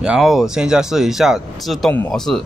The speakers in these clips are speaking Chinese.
然后现在试一下自动模式，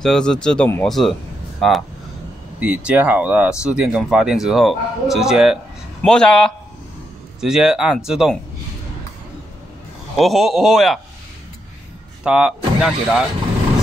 这个是自动模式啊。你接好了试电跟发电之后，直接摸下啊，直接按自动。哦吼哦吼呀，它亮起来，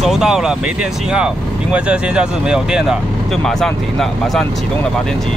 收到了没电信号，因为这现在是没有电的，就马上停了，马上启动了发电机，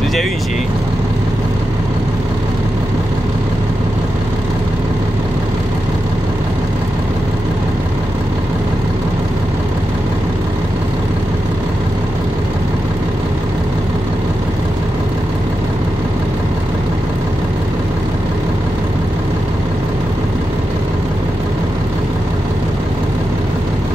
直接运行。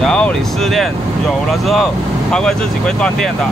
然后你试电有了之后，它会自己会断电的。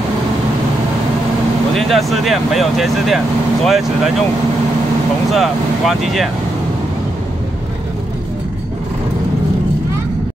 我现在试电没有接试电，所以只能用红色关机键。